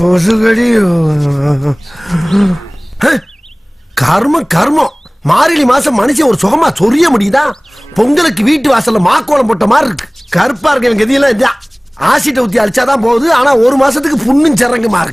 கொசுகடி கர்மம் கர்மம். மார்கழி மாசம் மனுஷன் ஒரு சுகமா சொரிய முடியுதா? பொங்கலுக்கு வீட்டு வாசல்ல மாக்கோலம் போட்ட மாதிரி இருக்கு. கருப்பா இருக்க எனக்கு எதையெல்லாம் இதான் ஆசிட்ட ஊத்தி அடிச்சாதான் போகுது ஆனா ஒரு மாசத்துக்கு புண்ணும் சிறங்கு மாறு.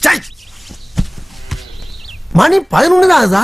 மணி பதினொன்னு தான் ஆகுதா?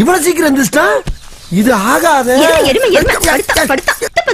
இவ்வளவு சீக்கிரம் எந்திரிச்சிட்டா? இது ஆகாத.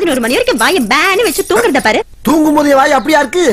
பதினோரு மணி வரைக்கும் வாய பேன்னு வச்சு தூங்குறத பாரு. தூங்கும் போதே வாய் அப்படியா இருக்கு?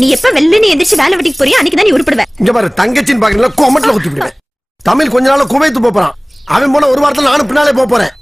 நீ எப்ப வெள்ளனி எந்திரிச்சு வேலை வெட்டிக்கு போறியோ அன்னைக்கு தான் நீ உருப்படுவ. இங்க பாரு தங்கச்சின்னு பாக்கல கொமட்டில் குத்தி விடுவேன் தமிழ் கொஞ்ச நாள் குவைத்து போறான். அவன் போன ஒரு வாரத்துல நானும் பின்னாலே போப் போறேன்.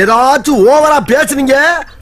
ஏதாச்சும் ஓவரா பேசுனீங்க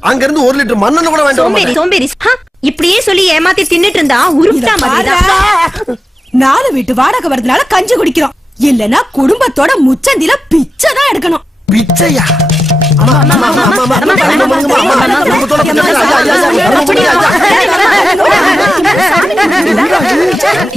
அங்க இருந்து ஒரு லிட்டர் மண்ணெண்ணெய் கூட வேண்டாம் சோம்பேறி இப்படியே சொல்லி ஏமாத்தி தின்னுட்டு இருந்தா உருப்பிட்டா மாதிரி நாலு வீட்டு வாடகை வரதுனால கஞ்சி குடிக்கிறோம். இல்லனா குடும்பத்தோட முச்சந்தில பிச்சை தான் எடுக்கணும். பிச்சையா?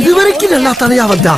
இதுவரைக்கும் நல்லா தனியா வந்தா.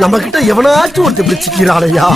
நம்ம கிட்ட எவனாச்சும் ஒருத்தர் இப்படி சிக்கிறாளையா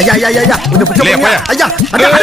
ஐயா ஐயா ஐயா கொஞ்சம் ஐயா ஐயா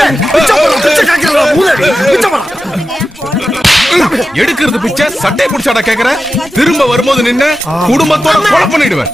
எடுக்கிறது பிச்சை சட்டை பிடிச்சாடா கேக்குற திரும்ப வரும்போது நின்னு குடும்பத்தோட கொலை பண்ணிடுவேன்.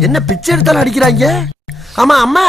என்ன பிச்சை எடுத்தாலும் அடிக்கிறாங்க? ஆமா அம்மா.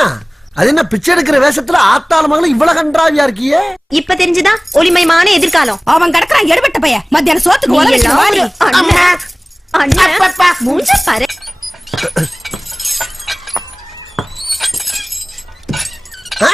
அது என்ன பிச்சை எடுக்கிற வேஷத்துல ஆத்தாள மகளும் இவ்வளவு கன்றாவியா இருக்கியே? இப்ப தெரிஞ்சுதா? ஒளிமயமான எதிர்காலம். அவன் கிடக்குறான் எடுபட்ட பைய மத்தியானம் சோத்துக்கு நீ உல வச்சு எல்லாம் வாடி. ஒரு அண்ணன். அண்ணன், மூஞ்ச பாரு. ஆ?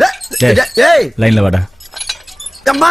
டேய், டேய். டேய், ஏய் லைன்ல வாடா. அம்மா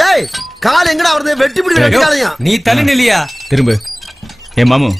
டேய் கால் எங்கடா வருது? வெட்டி பிடி வெட்டிக்காலையும் நீ தலை நிலையா திரும்ப. என் மாமு.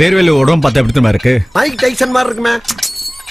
வேர்வேல உடம்பு பார்த்தா எப்படி இருக்கு? மைக் டைசன் மாதிரி இருக்குமே.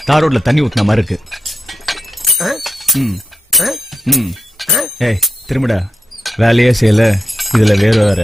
தார் ரோட்ல தண்ணி ஊத்துன மாதிரி இருக்கு? ம்? ம். ஏய் திரும்படா. வேலையே செய்யல. இதுல வேற வேற.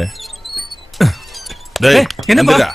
டேய்? எந்திரா.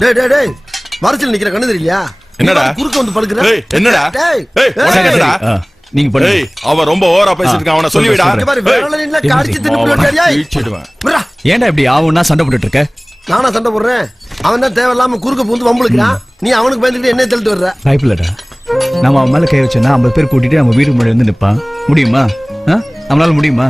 டேய் டேய் டேய். மரத்தில் நிக்கிற கண்ணு தெரியலையா? என்னடா? குறுக்க வந்து படுக்கிற. டேய், என்னடா? டேய் என்னடா? நீங்க டேய் அவன் ரொம்ப ஓவரா பேசிட்டு இருக்கான் அவனை சொல்லி விடா பாரு வேலை நின்னா காடிச்சு தின்னு போடுறியா. ஏன்டா இப்படி ஆவுன்னா சண்டை போட்டுட்டு இருக்க? நானா சண்டை போடுறேன்? அவன் தான் தேவையில்லாம குறுக்க பூந்து வம்புழுக்கிறான். நீ அவனுக்கு பயந்துக்கிட்டு என்ன தள்ளிட்டு வர்ற? வாய்ப்பில்லடா நம்ம அவன் மேல கை வச்சோன்னா ஐம்பது பேர் கூட்டிட்டு நம்ம வீட்டு முன்னாடி வந்து நிப்பான். முடியுமா? ஆ? நம்மளால முடியுமா?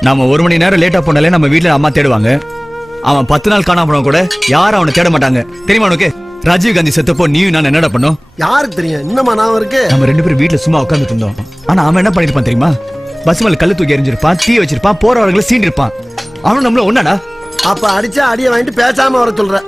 நாம ஒரு மணி நேரம் லேட்டா போனாலே நம்ம வீட்ல அம்மா தேடுவாங்க. அவன் பத்து நாள் காணாம போனா கூட யாரும் அவனை தேட மாட்டாங்க. தெரியுமா உனக்கு? ராஜீவ் காந்தி செத்தப்போ நீயும் நான் என்னடா பண்ணோம்? யாருக்கு தெரியும்? இன்னமா நான் இருக்கு நம்ம ரெண்டு பேரும் வீட்ல சும்மா உட்கார்ந்துட்டு இருந்தோம். ஆனா அவன் என்ன பண்ணிருப்பான் தெரியுமா? பஸ் மேல கல்லு தூக்கி எறிஞ்சிருப்பான் தீ வச்சிருப்பான் போறவர்களை சீண்டிருப்பான். அவனும் நம்மள ஒன்னாடா அப்ப அடிச்சா அடிய வாங்கிட்டு பேசாம வர சொல்ற?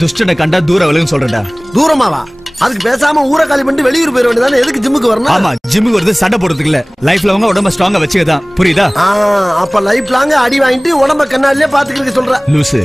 துஷ்டனை கண்டா தூர விலகுன்னு சொல்றேன்டா. தூரமாவா? அதுக்கு பேசாம ஊரை காலி பண்ணிட்டு வெளியூர் போயிட வேண்டியதானே? எதுக்கு ஜிம்முக்கு வரணும்? ஆமா ஜிம்முக்கு வருது சண்டை போடுறதுக்கு இல்ல லைஃப்ல அவங்க உடம்ப ஸ்ட்ராங்கா வச்சுக்கதான். புரியுதா? ஆ, அப்ப லைஃப் லாங்க அடி வாங்கிட்டு உடம்ப கண்ணாடிலே பாத்துக்கிறதுக்கு சொல்ற. லூசு.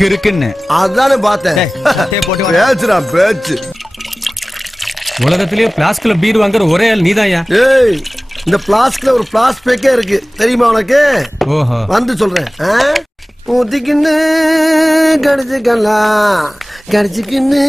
கிறுக்குன்னு. அதானே பார்த்தேன். பேச்சுடா பேச்சு. உலகத்திலேயே பிளாஸ்க்ல பீர் வாங்குற ஒரே ஆள் நீதாயா ஏய் இந்த பிளாஸ்க்ல ஒரு பிளாஸ் பேக்கே இருக்கு. தெரியுமா உனக்கு? ஓஹோ. வந்து சொல்றேன்? ஊத்திக்கின்னு கடிச்சுக்கலாம் கடிச்சுக்கின்னு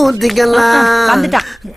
ஊத்திக்கலாம்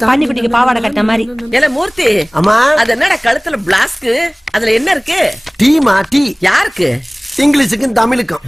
பன்னிக்குட்டிக்கு பாவாடை கட்டின மாதிரி. ஏல மூர்த்தி அம்மா. அது என்னடா கழுத்துல பிளாஸ்க்கு அதுல என்ன இருக்கு? டீமா டீ. யாருக்கு? இங்கிலீஷுக்கும் தமிழுக்கும்.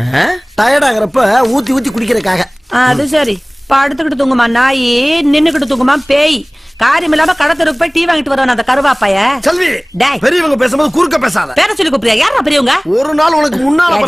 டயர்ட் ஆகிறப்ப ஊத்தி ஊத்தி குடிக்கிறதுக்காக. அது சரி. படுத்துக்கிட்டு தூங்குமா நாயி? நின்னுக்கிட்டு தூங்குமா பேய். காரியம் இல்லாம கடத்தருக்கு போய் டீ வாங்கிட்டு வருவான் அந்த கருவாப்பாய. செல்வி டேய். பெரியவங்க பேசும்போது குறுக்க பேசாத. பேர சொல்லி கூப்பிடுறியா? யாரா பெரியவங்க? ஒரு நாள் உனக்கு முன்னால.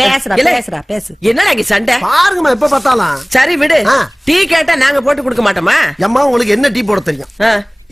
பேசுறா. பேசுறா பேசு. என்னடா இங்க சண்டை? பாருங்கம்மா எப்ப பார்த்தாலும். சரி விடு. டீ கேட்டா நாங்க போட்டு கொடுக்க மாட்டோமா? அம்மா உங்களுக்கு என்ன டீ போட தெரியும்.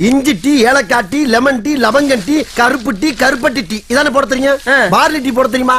இஞ்சி டீ ஏலக்காய் டீ லெமன் டீ லவங்கம் டீ கருப்பு டீ கருப்பட்டி டீ. இதானே போட தெரியும். பார்லி டீ போட தெரியுமா?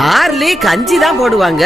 பார்லி கஞ்சி தான் போடுவாங்க.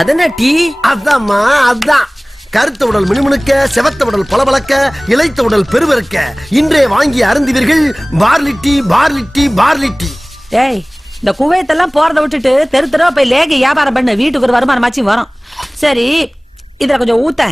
அதென்ன டீ? அதாம்மா அதான். கருத்த உடல் மினுமினுக்க செவத்த உடல் பளபளக்க இளைத்த உடல் பெருவருக்க இன்றே வாங்கி அருந்துவீர்கள் barley tea barley tea barley tea. டேய் இந்த குவைத்தெல்லாம் போறத விட்டுட்டு தெரு தெருவா போய் லேக வியாபாரம் பண்ணு. வீட்டுக்கு ஒரு வருமானமாச்சும் வரும். சரி இதுல கொஞ்சம் ஊத்த.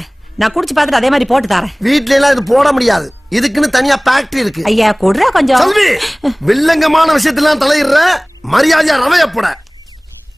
நான் குடிச்சு பார்த்துட்டு அதே மாதிரி போட்டு தரேன். வீட்ல எல்லாம் இது போட முடியாது. இதுக்குன்னு தனியா ஃபேக்டரி இருக்கு. ஐயா கொடுறா கொஞ்சம். வில்லங்கமான விஷயத்தெல்லாம் தலையிடுற மரியாதையா ரவைய போட.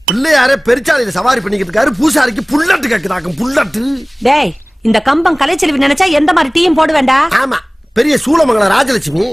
பிள்ளையாரே பெருச்சாலையில சவாரி பண்ணிக்கிட்டு இருக்காரு பூசாரிக்கு புல்லட்டு கேக்குதாக்கும் புல்லட்டு. டேய் இந்த கம்பம் கலைச்செல்வி நினைச்சா எந்த மாதிரி டீயும் போட வேண்டாம் ஆமா பெரிய சூளமங்கல ராஜலட்சுமி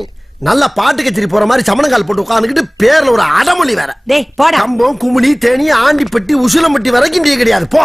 நல்ல பாட்டு கச்சேரி போற மாதிரி சமணங்கால் போட்டு உட்காந்துக்கிட்டு பேர்ல ஒரு அடமொழி வேற. டேய் போடா. கம்பம் குமுளி தேனி ஆண்டிப்பட்டி உசிலம்பட்டி வரைக்கும் டீ கிடையாது. போ.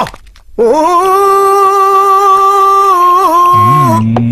ஓ.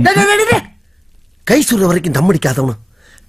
டேய், டேய், டேய், டேய். கை சுடுற வரைக்கும் தம் அடிக்காதவனு.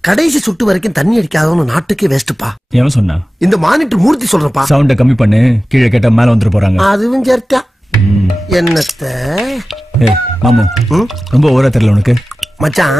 கடைசி சுட்டு வரைக்கும் தண்ணி அடிக்காதவனு நாட்டுக்கே வேஸ்ட்டுப்பா. எவன் சொன்னா இந்த மானிட்டர் மூர்த்தி சொல்றப்பா. சவுண்ட கம்மி பண்ணு கீழே கேட்டா மேல வந்துட்டு போறாங்க. அதுவும் சேர்த்தா. என்னத்த? ஏய் மாமு? ரொம்ப ஓரா தெரியல உனக்கு. மச்சான்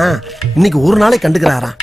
இன்னைக்கு ஒரு நாளை கண்டுக்கிறாராம்.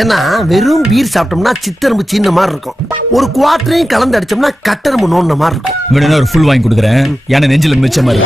ஏன்னா வெறும் பீர் சாப்பிட்டோம்னா சித்தரும்பு சீன மாதிரி இருக்கும். ஒரு குவாட்டரையும் கலந்து அடிச்சோம்னா கட்டரும்பு நோண்ட மாதிரி இருக்கும். ஒரு ஃபுல் வாங்கி கொடுக்குறேன். யானை நெஞ்சில மிச்ச மாதிரி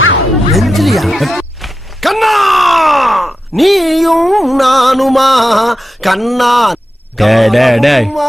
நெஞ்சிலியா? நீயும் நானுமா? கண்ணா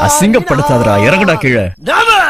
அசிங்கப்படுத்தாதடா இறங்குடா கீழே. Never!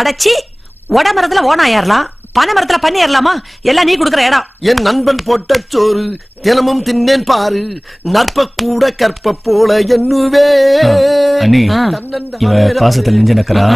அடச்சி ஒட மரத்துல ஓனா ஏறலாம் பனை மரத்துல பண்ணி ஏறலாமா? எல்லாம் நீ குடுக்குற இடம். என் நண்பன் போட்ட சோறு தினமும் தின்னேன் பாரு. நற்ப கூட கற்ப போல என்னுவே அண்ணி இவன் பாசத்துல நெஞ்ச நக்கறா?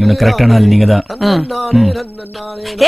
இவனுக்கு கரெக்டான ஆள் நீங்க தான்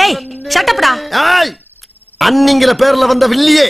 ஏய் சட்டப்படா. ஏய் அன்னிங்கிற பேர்ல வந்த வில்லியே.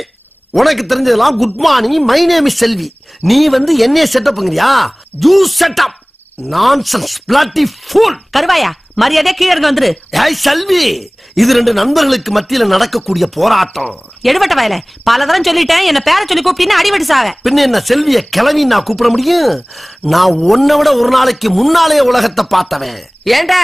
உனக்கு தெரிஞ்சதெல்லாம் good morning my name is Selvi நீ வந்து என்னைய செட்டப்ங்கறியா you setup nonsense bloody fool கருவாயா மரியாதை கீழே வந்துரு. ஏய் செல்வி இது ரெண்டு நண்பர்களுக்கு மத்தியில நடக்கக்கூடிய போராட்டம். எடுபட்ட வயல. பல தரம் சொல்லிட்டேன் என்ன பேர சொல்லி கூப்பிட்டு அடிபட்டு சாவ. பின்ன என்ன செல்விய கிளவி நான் கூப்பிட முடியும்? நான் உன்னை விட ஒரு நாளைக்கு முன்னாலே உலகத்தை பார்த்தவன். ஏண்டா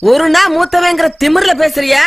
ஒரு நாள் மூத்தவங்கிற திமிர்ல பேசுறியா?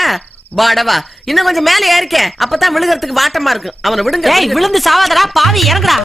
வாடவா இன்னும் கொஞ்சம் மேல ஏறிக்க. அப்பதான் விழுகிறதுக்கு வாட்டமா இருக்கும் அவனை விடுங்க ஏய் விழுந்து சாவாதடா பாவி இறங்குடா.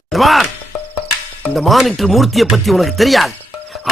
இந்த மானிட்டர் மூர்த்தியை பத்தி உனக்கு தெரியாது.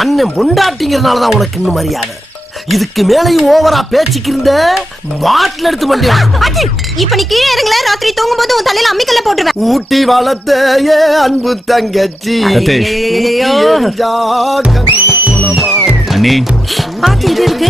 அண்ணன் பொண்டாட்டிங்கிறதுனாலதான் உனக்கு இன்னும் மரியாதை. இதுக்கு மேலையும் ஓவரா பேச்சுக்கு இருந்த பாட்டில் எடுத்து அடி, இப்ப நீ கீழே இறங்கல ராத்திரி தூங்கும் போது உன் தலையில அம்மிக்கல்ல போட்டுருவேன். ஊட்டி வளர்த்த ஏ அன்பு தங்கச்சி. அண்ணி. இது இருக்கு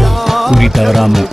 குறி தவறாம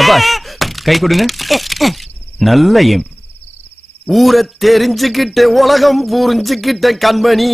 சபாஷ் கை கொடுங்க. நல்ல எம். ஊரை தெரிஞ்சுக்கிட்டேன் உலகம் புரிஞ்சுக்கிட்டேன் கண்மணி.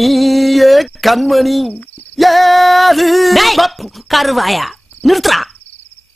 ஏ கண்மணி கருவாயா நிறுத்துறா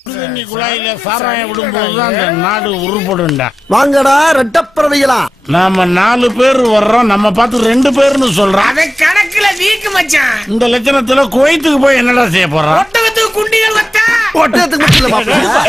தண்ணி குழாயில சாராயம் விடும்போதுதான் அந்த நாடு உருப்படும்டா வாங்கடா ரெட்டப்பறவைகளா நாம நாலு பேர் வர்றோம் நம்ம பார்த்து ரெண்டு பேர்னு சொல்றோம் அதை கணக்குல வீக்கு மச்சான் இந்த லட்சணத்துல குவைத்துக்கு போய் என்னடா செய்ய போறோம் ஒட்டகத்துக்கு குண்டிகள் வத்தா ஒட்டகத்துக்கு மட்டும் இல்ல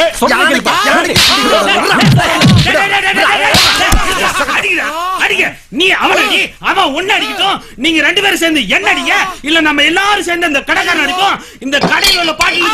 அடிக்க நீ அவனை அடி அவன் ஒண்ணு அடிக்கட்டும். நீங்க ரெண்டு பேரும் சேர்ந்து என்ன அடிங்க? இல்ல நம்ம எல்லாரும் சேர்ந்து அந்த கடைக்காரன் அடிப்போம். இந்த கடையில உள்ள பாட்டில்.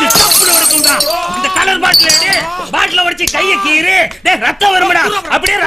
இந்த கலர் பாட்டில் பாட்டில உடைச்சு கைய கீறு. ரத்தம் வரும்டா. அப்படியே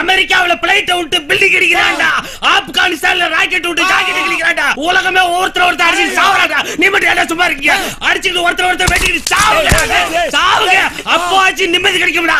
அமெரிக்காவுல பிளைட்ட விட்டு பில்டிங் அடிக்கிறான்டா. ஆப்கானிஸ்தான்ல ராக்கெட் விட்டு ஜாக்கெட் அடிக்கிறான்டா. உலகமே ஒருத்தர் ஒருத்தர் அடிச்சு சாவறாடா நீ மட்டும் என்ன சும்மா இருக்கீங்க? அடிச்சுட்டு ஒருத்தர் ஒருத்தர் வெட்டிட்டு சாவுங்க. சாவுங்க. அப்போ ஆச்சு நிம்மதி கிடைக்கும்டா.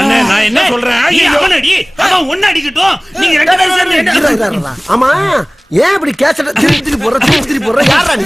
அண்ணே நான் என்ன சொல்றேன். அவன் அடி அவன் ஒண்ணு அடிக்கட்டும். நீங்க ரெண்டு பேரும் சேர்ந்து. ஆமா. ஏன் இப்படி கேசட்ட திருப்பி திருப்பி போடுற திருப்பி திருப்பி போடுற? யாரா நீ?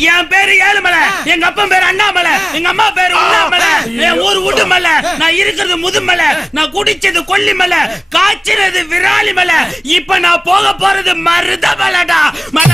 என் பேரு ஏழுமலை. எங்க அப்பன் பேரு அண்ணாமலை. எங்க அம்மா பேரு உண்ணாமலை. என் ஊர் உடுமலை. நான் இருக்கிறது முதுமலை. நான் குடிச்சது கொல்லிமலை. காய்ச்சிறது விராலிமலை. இப்ப நான் போக போறது மருதமலைடா. மனமல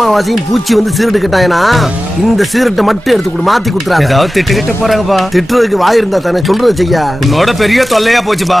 அம்மாவாசையும் பூச்சி வந்து சீரட்டு கட்டாயனா? இந்த சீரட்டை மட்டும் எடுத்து கொடு மாத்தி குடுத்துறாங்க ஏதாவது திட்டுக்கிட்ட போறாங்கப்பா திட்டுறதுக்கு வாய் இருந்தா தானே சொல்றது செய்யா? உன்னோட பெரிய தொல்லையா போச்சுப்பா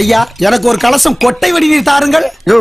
ஐயா எனக்கு ஒரு கலசம் கொட்டை வடிநீர் தாருங்கள். யோ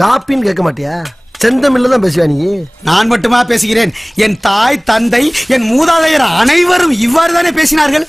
காப்பின்னு கேட்க மாட்டியா? செந்தமில்ல தான் பேசுவா நீ? நான் மட்டுமா பேசுகிறேன்? என் தாய் தந்தை என் மூதாதையர் அனைவரும் இவ்வாறு தானே பேசினார்கள்?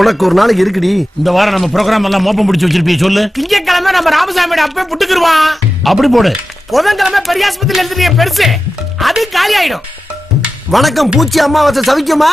உனக்கு ஒரு நாளைக்கு இருக்குடி. இந்த வாரம் நம்ம ப்ரோக்ராம் எல்லாம் மோப்பம் பிடிச்சு வச்சிருப்பீங்க சொல்லு. திங்கக்கிழமை நம்ம ராமசாமியோட அப்பே புட்டுக்குருவான் அப்படி போடு. புதன்கிழமை பெரியாஸ்பத்திரியில எழுதுறிய பெருசு. அது காலி ஆயிடும் வணக்கம் பூச்சி அம்மாவாசை சவிக்குமா?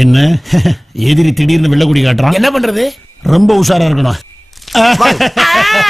என்ன? எதிரி திடீர்னு வெள்ளக்குடி காட்டுறான். என்ன பண்றது? ரொம்ப உஷாரா இருக்கணும்.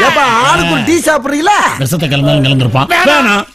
ஏப்பா ஆளுக்கு ஒரு டீ சாப்பிடுறீங்களா? விஷத்தை கலந்தாலும் கலந்துருப்பான். வேணாம்.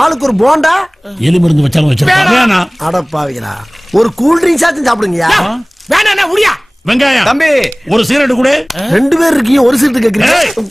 ஆளுக்கு ஒரு போண்டா? எலி மருந்து வச்சாலும் வச்சிருப்பான். வேணாம். அடப்பாவீங்களா ஒரு கூல் ட்ரிங்க்ஸ் ஆச்சும் சாப்பிடுங்கயா வேணா உடியா வெங்காயம். தம்பி. ஒரு சீரட்டு கூட. ரெண்டு பேர் இருக்கீங்க ஒரு சீட்டு கேக்குறீங்க.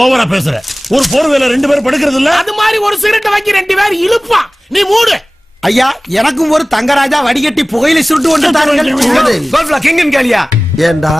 ஓவரா பேசுற. ஒரு போர்வையில ரெண்டு பேர் படுக்கிறது இல்ல அது மாதிரி ஒரு சிகரெட்டை வாங்கி ரெண்டு பேர் இழுப்பான் நீ மூடு. ஐயா எனக்கும் ஒரு தங்கராஜா வடிகட்டி புகையில சுருட்டு கொண்டு தாருங்கள். கிங்கன் கேளியா? ஏண்டா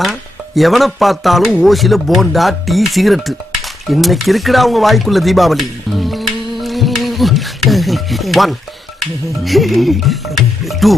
எவனை பார்த்தாலும் ஓசில போண்டா டீ சிகரெட் இன்னைக்கு இருக்குடா உங்க வாய்க்குள்ள தீபாவளி. ஒன் டூ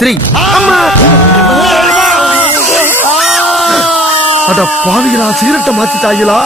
த்ரீ அட பாவிகளா சிகரெட்டை மாத்திட்டாங்களா